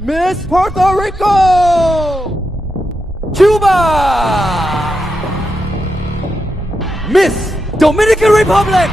Miss Puerto Rico! Cuba! Miss Dominican Republic!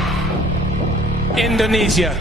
Indonesia.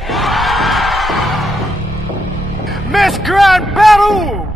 Miss Grand Peru!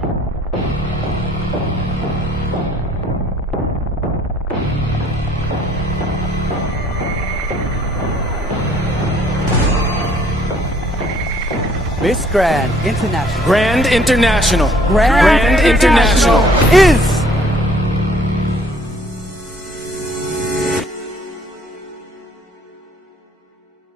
Miss Grand International. Grand International. Grand Grand International. is